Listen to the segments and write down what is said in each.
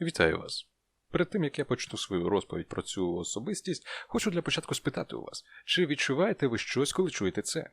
Вітаю вас. Перед тим як я почну свою розповідь про цю особистість, хочу для початку спитати у вас, чи відчуваєте ви щось, коли чуєте це?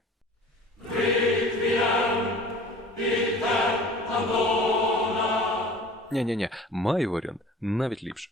Ні-ні-ні, маю варіант навіть ліпше.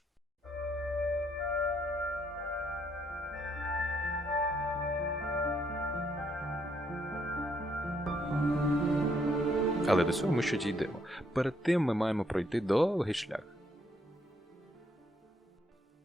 Але до цього ми ще дійдемо. Перед тим ми маємо пройти довгий шлях.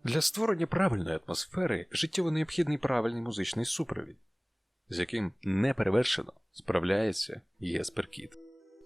Для створення правильної атмосфери життєво необхідний правильний музичний супровід, з яким неперевершено справляється Єспер Кіт.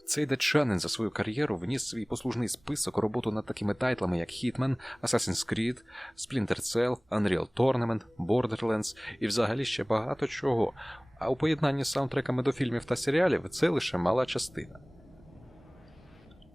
Цей датчанин за свою кар'єру вніс свій послужний список роботу над такими тайтлами, як Hitman, Assassin's Creed, Splinter Cell, Unreal Tournament, Borderlands і взагалі ще багато чого. А у поєднанні з саундтреками до фільмів та серіалів це лише мала частина.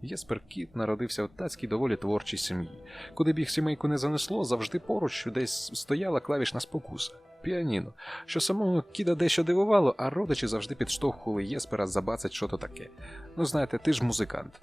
Єспер Кіт народився в датській доволі творчій сім'ї. Куди б їх сімейку не занесло, завжди поруч десь стояла клавішна спокуса піаніно, що самого кіда дещо дивувало, а родичі завжди підштовхували Єспера забацать що то таке. Ну знаєте, ти ж музикант.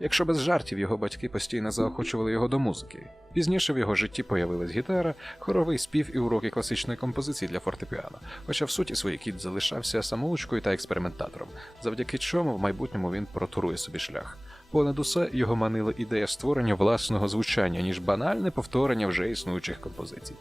Якщо без жартів його батьки постійно заохочували його до музики. Пізніше в його житті появилась гітара, хоровий спів і уроки класичної композиції для фортепіано, хоча в суті своїй кіт залишався самоучкою та експериментатором, завдяки чому в майбутньому він протурує собі шлях. Понад усе його манила ідея створення власного звучання, ніж банальне повторення вже існуючих композицій.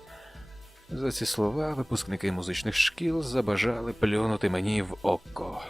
За ці слова випускники музичних шкіл забажали плюнути мені в око.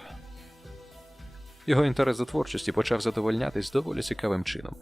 Його інтерес до творчості почав задовольнятись доволі цікавим чином.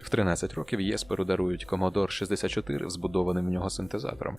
В 13 років Єсперу дарують Commodore 64 збудованим в нього синтезатором,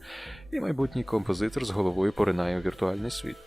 і майбутній композитор з головою поринає у віртуальний світ.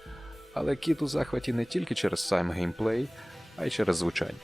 Але кіт у захваті не тільки через сам геймплей, а й через звучання.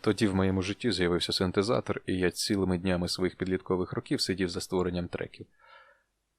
Тоді в моєму житті з'явився синтезатор, і я цілими днями своїх підліткових років сидів за створенням треків.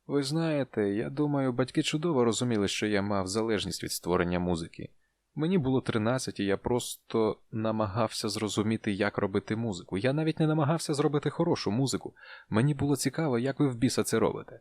Ви знаєте, я думаю, батьки чудово розуміли, що я мав залежність від створення музики. Мені було 13, і я просто намагався зрозуміти, як робити музику. Я навіть не намагався зробити хорошу музику. Мені було цікаво, як ви в біса це робите.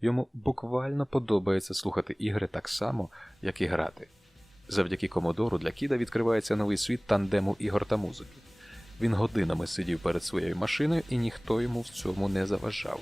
Йому буквально подобається слухати ігри так само, як і грати. Завдяки Комодору для Кіда відкривається новий світ тандему ігор та музики. Він годинами сидів перед своєю машиною і ніхто йому в цьому не заважав.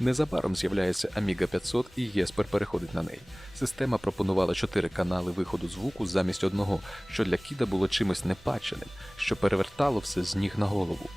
Незабаром з'являється Amiga 500 і Єспер переходить на неї. Система пропонувала чотири канали виходу звуку замість одного, що для Кіда було чимось непаченим, що перевертало все з ніг на голову.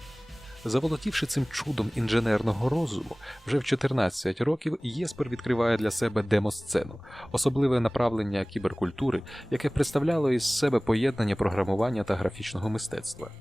Заволодівши цим чудом інженерного розуму, вже в 14 років Єспер відкриває для себе демосцену, особливе направлення кіберкультури, яке представляло із себе поєднання програмування та графічного мистецтва.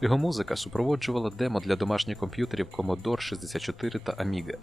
Його музика супроводжувала демо для домашніх комп'ютерів Commodore 64 та Amiga.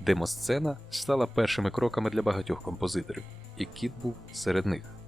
Демосцена стала першими кроками для багатьох композиторів, і Кіт був серед них.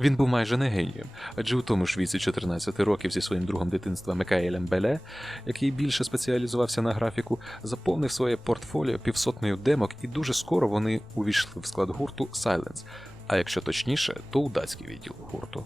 Він був майже не генієм, адже у тому ж віці 14 років зі своїм другом дитинства Микаелем Беле, який більше спеціалізувався на графіку, заповнив своє портфоліо півсотнею демок, і дуже скоро вони увійшли в склад гурту Silence, а якщо точніше, то у датський відділ гурту.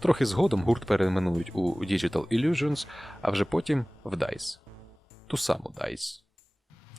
Трохи згодом гурт перейменують у Digital Illusions, а вже потім в DICE. Ту саму DICE.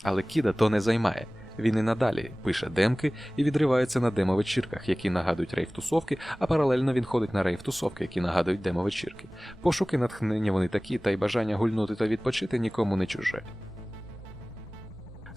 Але Кіда то не займає. Він і надалі пише демки і відривається на демо-вечірках, які нагадують рейв-тусовки, а паралельно він ходить на рейв-тусовки, які нагадують демо-вечірки. Пошуки натхнення вони такі, та й бажання гульнути та відпочити нікому не чуже.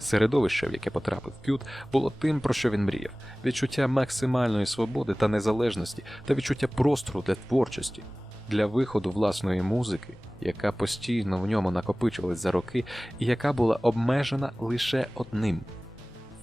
Середовище, в яке потрапив Кют, було тим, про що він мріяв: відчуття максимальної свободи та незалежності та відчуття простору для творчості, для виходу власної музики, яка постійно в ньому накопичувалась за роки, і яка була обмежена лише одним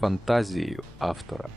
фантазією автора.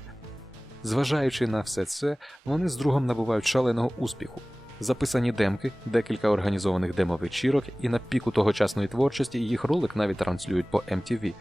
Зважаючи на все це, вони з другом набувають шаленого успіху. Записані демки, декілька організованих демовечірок, і на піку тогочасної творчості їх ролик навіть транслюють по MTV,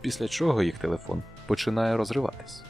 після чого їх телефон починає розриватись.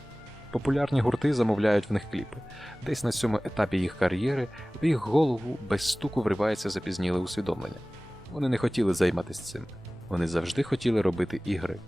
Популярні гурти замовляють в них кліпи. Десь на цьому етапі їх кар'єри в їх голову без стуку вривається запізніле усвідомлення. Вони не хотіли займатися цим. Вони завжди хотіли робити ігри.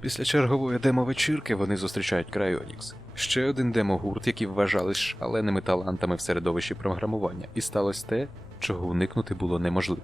Після чергової демо-вечірки вони зустрічають Cryonix. Ще один демо-гурт, який вважали шаленими талантами в середовищі програмування, і сталося те, чого уникнути було неможливо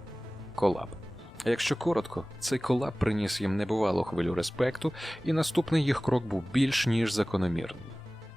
колаб. А якщо коротко, цей колаб приніс їм небувалу хвилю респекту, і наступний їх крок був більш ніж закономірний.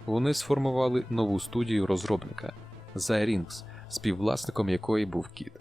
Вони сформували нову студію розробника Zyrinx, співвласником якої був Кіт.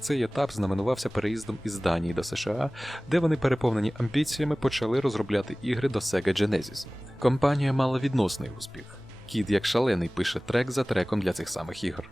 Цей етап знаменувався переїздом із Данії до США, де вони, переповнені амбіціями, почали розробляти ігри до Sega Genesis. Компанія мала відносний успіх. Кіт, як шалений, пише трек за треком для цих самих ігор.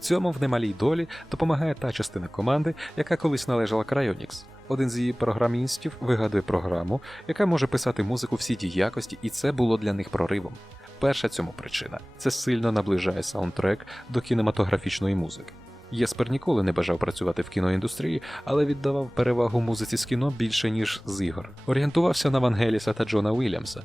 Цьому в немалій долі допомагає та частина команди, яка колись належала Cryonix. Один з її програмістів вигадує програму, яка може писати музику всі ті якості, і це було для них проривом. Перша цьому причина це сильно наближає саундтрек до кінематографічної музики. Єспер ніколи не бажав працювати в кіноіндустрії, але віддавав перевагу музиці з кіно більше ніж з ігор. Орієнтувався на Вангеліса та Джона Уільямса,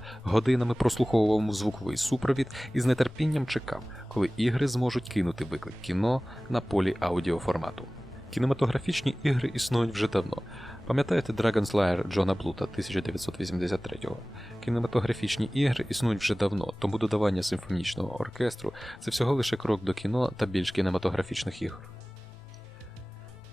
годинами прослуховував звуковий супровід і з нетерпінням чекав, коли ігри зможуть кинути виклик кіно на полі аудіоформату. Кінематографічні ігри існують вже давно. Пам'ятаєте Dragon's Lair Джона Блута 1983-го? Кінематографічні ігри існують вже давно, тому додавання симфонічного оркестру це всього лише крок до кіно та більш кінематографічних ігор.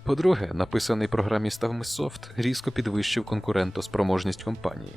По-друге, написаний програмістами софт різко підвищив конкурентоспроможність компанії,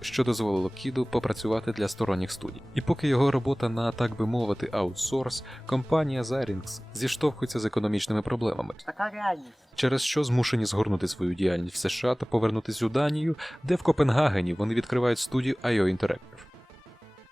що дозволило Кіду попрацювати для сторонніх студій. І поки його робота на, так би мовити, аутсорс, компанія Zyrinx зіштовхується з економічними проблемами, Така реальність. через що змушені згорнути свою діяльність в США та повернутись у Данію, де в Копенгагені вони відкривають студію IO Interactive.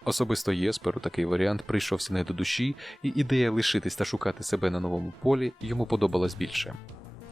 Особисто Єсперу такий варіант прийшовся не до душі, і ідея лишитись та шукати себе на новому полі йому подобалась більше.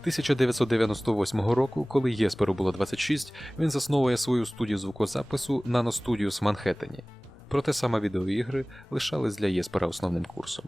1998 року, коли Єсперу було 26, він засновує свою студію звукозапису Nano Studios в Манхеттені. Проте саме відеоігри лишались для Єспера основним курсом.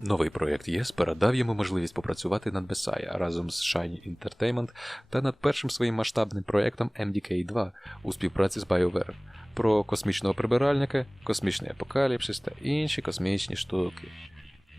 Новий проєкт Єспера дав йому можливість попрацювати над Besaya разом з Shiny Entertainment та над першим своїм масштабним проєктом MDK2 у співпраці з BioWare про космічного прибиральника, космічний апокаліпсис та інші космічні штуки.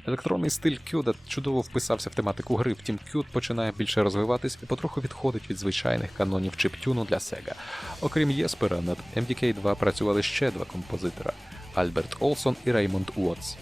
Електронний стиль Кюда чудово вписався в тематику гри, втім Кюд починає більше розвиватись і потроху відходить від звичайних канонів чиптюну для Sega. Окрім Єспера, над MDK2 працювали ще два композитора Альберт Олсон і Реймонд Уотс.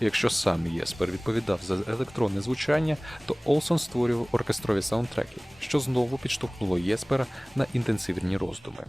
Якщо сам Єспер відповідав за електронне звучання, то Олсон створював оркестрові саундтреки, що знову підштовхнуло Єспера на інтенсивні роздуми.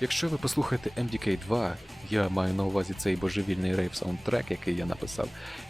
Якщо ви послухаєте MDK2, я маю на увазі цей божевільний рейв саундтрек, який я написав,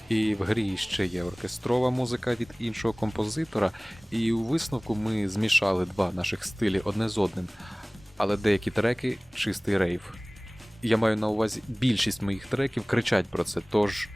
і в грі ще є оркестрова музика від іншого композитора, і у висновку ми змішали два наших стилі одне з одним, але деякі треки чистий рейв. Я маю на увазі більшість моїх треків кричать про це, тож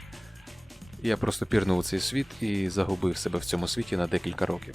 я просто пірнув у цей світ і загубив себе в цьому світі на декілька років.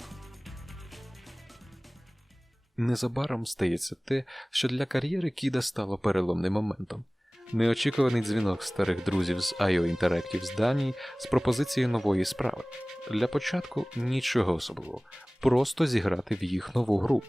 Незабаром стається те, що для кар'єри Кіда стало переломним моментом. Неочікуваний дзвінок старих друзів з IO Interactive з Данії з пропозицією нової справи. Для початку нічого особливого, просто зіграти в їх нову гру.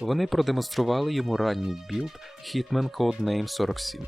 Вони продемонстрували йому ранній білд Hitman Codename 47.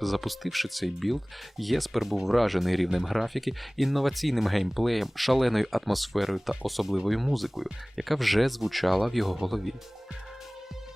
Запустивши цей білд, Єспер був вражений рівнем графіки, інноваційним геймплеєм, шаленою атмосферою та особливою музикою, яка вже звучала в його голові.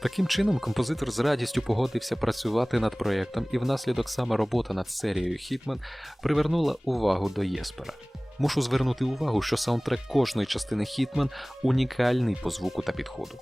Таким чином, композитор з радістю погодився працювати над проєктом, і внаслідок саме робота над серією Hitman привернула увагу до Єспера. Мушу звернути увагу, що саундтрек кожної частини Hitman унікальний по звуку та підходу.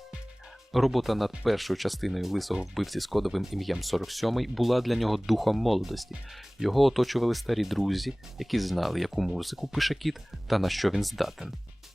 Робота над першою частиною лисого вбивці з кодовим ім'ям 47 була для нього духом молодості. Його оточували старі друзі, які знали, яку музику пише кіт та на що він здатен.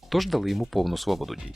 Тож дали йому повну свободу дій.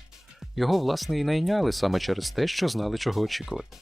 Його, власне, і найняли саме через те, що знали, чого очікувати.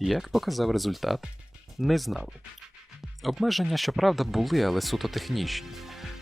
Як показав результат, не знали. Обмеження, щоправда, були, але суто технічні.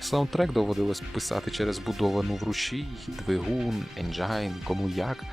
Саундтрек доводилось писати через будовану в рушій, двигун, енджайн, кому як.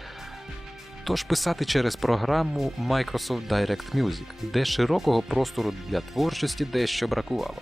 Тож писати через програму Microsoft Direct Music, де широкого простору для творчості дещо бракувало.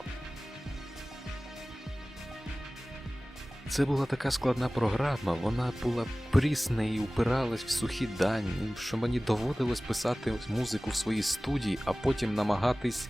Це була така складна програма, вона була прісна і упиралась в сухі дані, що мені доводилось писати музику в своїй студії, а потім намагатись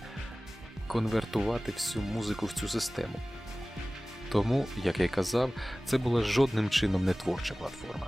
конвертувати всю музику в цю систему. Тому, як я й казав, це була жодним чином не творча платформа.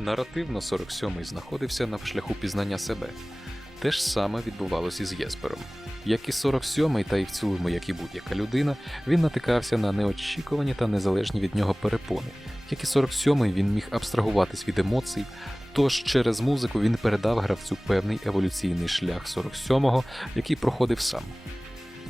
Наративно 47-й знаходився на шляху пізнання себе. Те ж саме відбувалося з Єспером. Як і 47-й, та й в цілому, як і будь-яка людина, він натикався на неочікувані та незалежні від нього перепони. Як і 47-й, він міг абстрагуватись від емоцій, Тож через музику він передав гравцю певний еволюційний шлях 47-го, який проходив сам.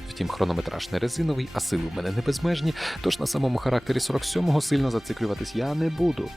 Втім, хронометраж не резиновий, а сили в мене не безмежні, тож на самому характері 47-го сильно зациклюватись я не буду.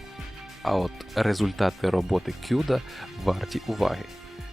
А от результати роботи Кюда варті уваги.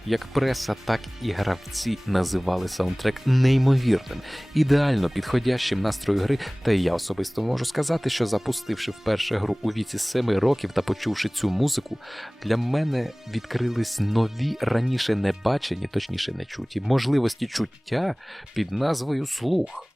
Як преса, так і гравці називали саундтрек неймовірним, ідеально підходящим настрою гри, та й я особисто можу сказати, що запустивши вперше гру у віці 7 років та почувши цю музику, для мене відкрились нові раніше не бачені, точніше не чуті, можливості чуття під назвою слух.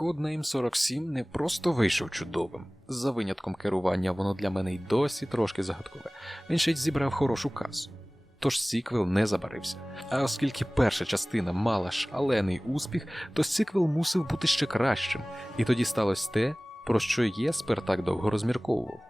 Codename 47 не просто вийшов чудовим. За винятком керування воно для мене й досі трошки загадкове. Він ще й зібрав хорошу касу. Тож сіквел не забарився. А оскільки перша частина мала шалений успіх, то сіквел мусив бути ще кращим, і тоді сталося те, про що Єспер так довго розмірковував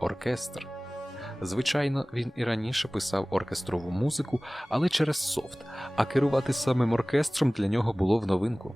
оркестр. Звичайно, він і раніше писав оркестрову музику, але через софт, а керувати самим оркестром для нього було в новинку.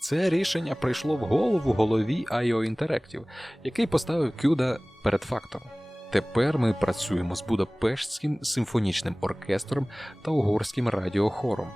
Це рішення прийшло в голову голові IO Interactive, який поставив Кюда перед фактом. Тепер ми працюємо з Будапештським симфонічним оркестром та угорським радіохором.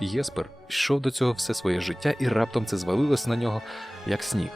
Єспер йшов до цього все своє життя і раптом це звалилось на нього як сніг.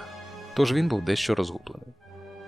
Тож він був дещо розгублений.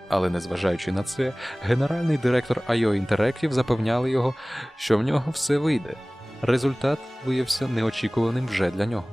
Але незважаючи на це, генеральний директор IO Interactive запевняли його, що в нього все вийде. Результат виявився неочікуваним вже для нього.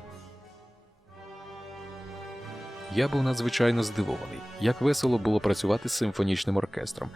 Я був надзвичайно здивований, як весело було працювати з симфонічним оркестром.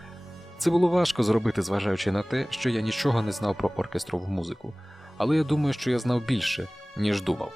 Це було важко зробити, зважаючи на те, що я нічого не знав про оркестрову музику, але я думаю, що я знав більше, ніж думав.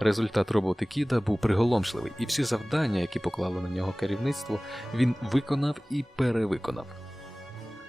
Результат роботи Кіда був приголомшливий, і всі завдання, які поклало на нього керівництво, він виконав і перевиконав.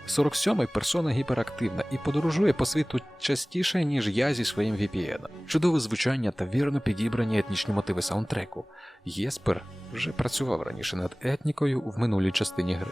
47-й персона гіперактивна і подорожує по світу частіше, ніж я зі своїм VPN. Чудове звучання та вірно підібрані етнічні мотиви саундтреку. Єспер вже працював раніше над етнікою в минулій частині гри.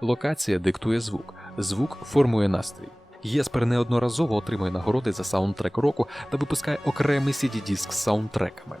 Локація диктує звук, звук формує настрій. Єспер неодноразово отримує нагороди за саундтрек року та випускає окремий CD-диск з саундтреками.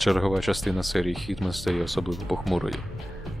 Чергова частина серії Хітмен стає особливо похмурою.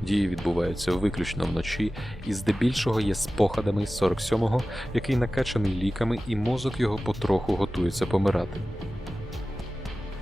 Дії відбуваються виключно вночі і здебільшого є спогадами з 47-го, який накачаний ліками, і мозок його потроху готується помирати.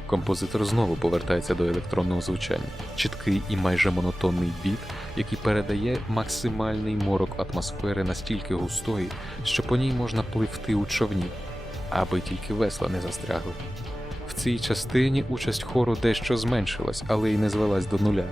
Композитор знову повертається до електронного звучання, чіткий і майже монотонний біт, який передає максимальний морок атмосфери настільки густої, що по ній можна пливти у човні, аби тільки весла не застрягли. Цій частині участь хору дещо зменшилась, але й не звелась до нуля.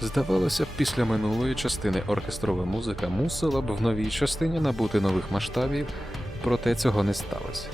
Здавалося б, після минулої частини оркестрова музика мусила б в новій частині набути нових масштабів, проте цього не сталося.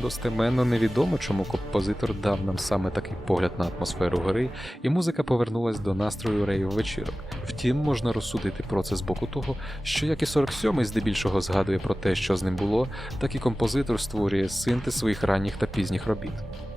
Достеменно невідомо, чому композитор дав нам саме такий погляд на атмосферу гри, і музика повернулась до настрою рейв вечірок. Втім, можна розсудити про це з боку того, що як і 47-й здебільшого згадує про те, що з ним було, так і композитор створює синтез своїх ранніх та пізніх робіт.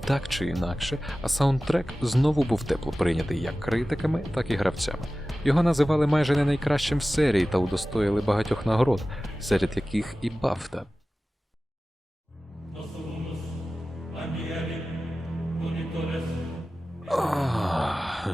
Так чи інакше, а саундтрек знову був тепло прийнятий як критиками, так і гравцями. Його називали майже не найкращим в серії та удостоїли багатьох нагород, серед яких і Бафта.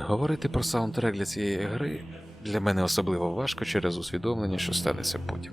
Говорити про саундтрек для цієї гри для мене особливо важко через усвідомлення, що станеться потім.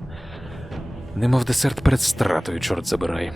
Немов десерт перед стратою, чорт забирай.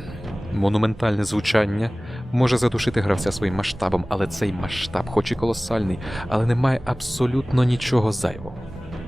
Монументальне звучання може задушити гравця своїм масштабом, але цей масштаб, хоч і колосальний, але не має абсолютно нічого зайвого.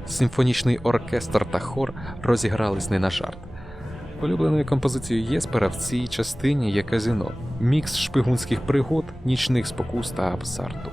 Симфонічний оркестр та хор розігрались не на жарт. Улюбленою композицією Єспера в цій частині є казіно, мікс шпигунських пригод, нічних спокус та абсарту.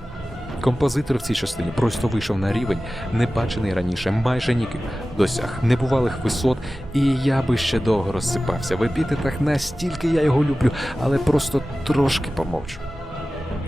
Композитор в цій частині просто вийшов на рівень, не бачений раніше, майже ніким, досяг небувалих висот, і я би ще довго розсипався в епітетах, настільки я його люблю, але просто трошки помовчу.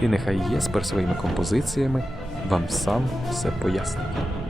І нехай Єспер своїми композиціями вам сам все пояснить.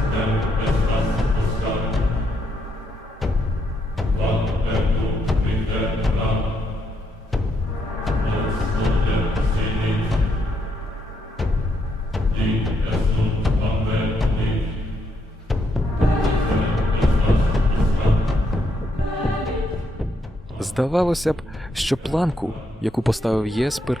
Здавалося б, що планку, яку поставив Єспер,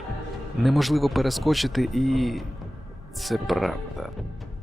неможливо перескочити, і це правда.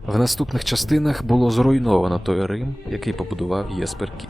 В наступних частинах було зруйновано той Рим, який побудував Єспер Кіт.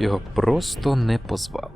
Його просто не позвали.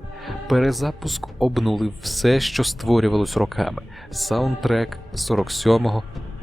Перезапуск обнулив все, що створювалось роками. Саундтрек 47-го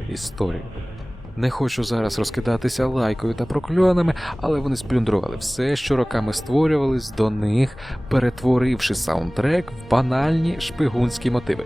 історію. Не хочу зараз розкидатися лайкою та прокльонами, але вони сплюндрували все, що роками створювались до них, перетворивши саундтрек в банальні шпигунські мотиви.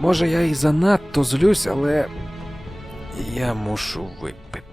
Може, я і занадто злюсь, але я мушу випити.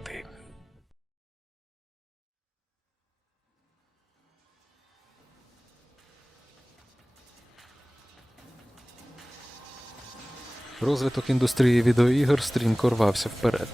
Розвиток індустрії відеоігр стрімко рвався вперед.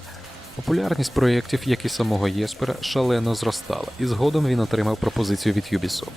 Популярність проєктів, як і самого Єспера, шалено зростала, і згодом він отримав пропозицію від Ubisoft.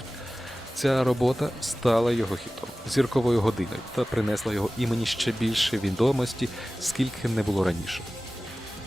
Ця робота стала його хітом, зірковою годиною та принесла його імені ще більше відомості, скільки не було раніше.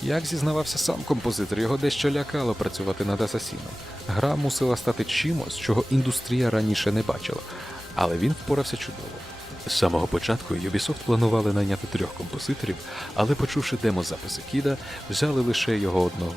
Як зізнавався сам композитор, його дещо лякало працювати над Асасіном. Гра мусила стати чимось, чого індустрія раніше не бачила, але він впорався чудово. З самого початку Ubisoft планували найняти трьох композиторів, але почувши демозаписи Кіда, взяли лише його одного.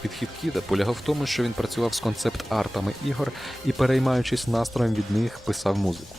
Підхід Кіда полягав в тому, що він працював з концепт-артами ігор і, переймаючись настроєм від них, писав музику.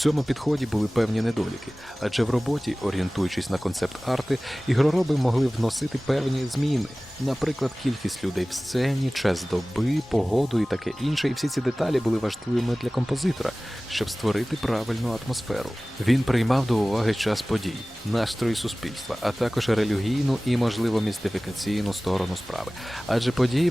Цьому підході були певні недоліки, адже в роботі, орієнтуючись на концепт-арти, ігророби могли вносити певні зміни, наприклад, кількість людей в сцені, час доби, погоду і таке інше, і всі ці деталі були важливими для композитора, щоб створити правильну атмосферу. Він приймав до уваги час подій, настрої суспільства, а також релігійну і, можливо, містифікаційну сторону справи, адже події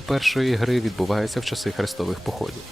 першої гри відбуваються в часи хрестових походів.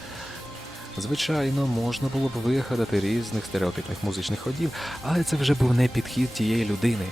Звичайно, можна було б вигадати різних стереотипних музичних ходів, але це вже був не підхід тієї людини.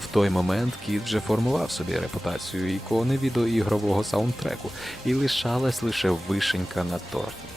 В той момент Кіт вже формував собі репутацію ікони відеоігрового саундтреку, і лишалась лише вишенька на торті.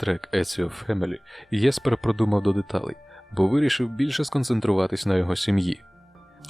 Трек Ezio Family Єспер продумав до деталей, бо вирішив більше сконцентруватись на його сім'ї.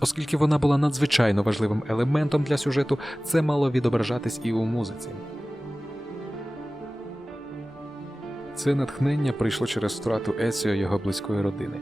Оскільки вона була надзвичайно важливим елементом для сюжету, це мало відображатись і у музиці. Це натхнення прийшло через втрату Еціо його близької родини.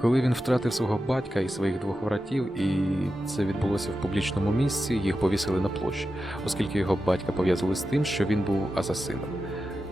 Коли він втратив свого батька і своїх двох братів, і це відбулося в публічному місці, їх повісили на площі, оскільки його батька пов'язали з тим, що він був асасином.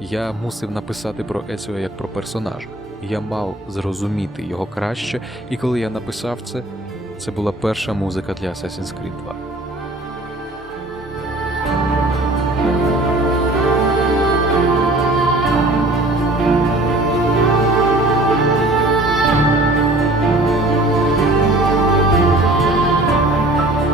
Я мусив написати про Еціо як про персонажа. Я мав зрозуміти його краще, і коли я написав це, це була перша музика для Assassin's Creed 2.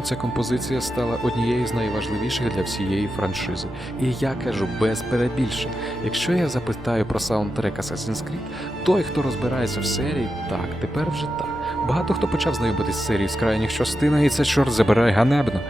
Чином, ця композиція стала однією з найважливіших для всієї франшизи. І я кажу без перебільшень. Якщо я запитаю про саундтрек Assassin's Creed, той, хто розбирається в серії, так, тепер вже так. Багато хто почав знайомитись з серією з крайніх частин, і це чорт забирай ганебно.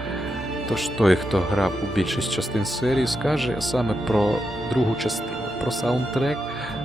Тож той, хто грав у більшість частин серії, скаже саме про другу частину, про саундтрек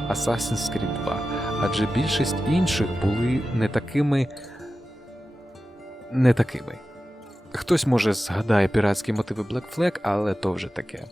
Assassin's Creed 2. Адже більшість інших були не такими не такими. Хтось, може, згадає піратські мотиви Black Flag, але то вже таке.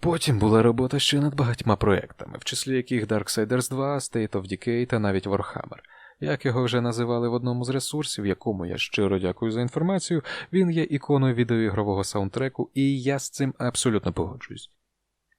Потім була робота ще над багатьма проектами, в числі яких Darksiders 2, State of Decay та навіть Warhammer. Як його вже називали в одному з ресурсів, якому я щиро дякую за інформацію, він є іконою відеоігрового саундтреку, і я з цим абсолютно погоджуюсь.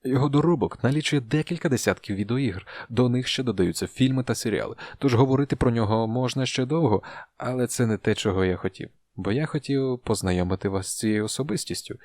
Його доробок налічує декілька десятків відеоігр, до них ще додаються фільми та серіали, тож говорити про нього можна ще довго, але це не те, чого я хотів, бо я хотів познайомити вас з цією особистістю,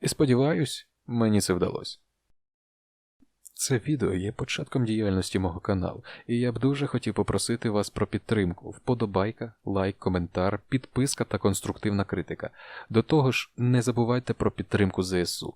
і сподіваюсь, мені це вдалося. Це відео є початком діяльності мого каналу, і я б дуже хотів попросити вас про підтримку, вподобайка, лайк, коментар, підписка та конструктивна критика. До того ж, не забувайте про підтримку ЗСУ.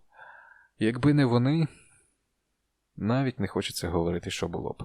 Якби не вони, навіть не хочеться говорити, що було б.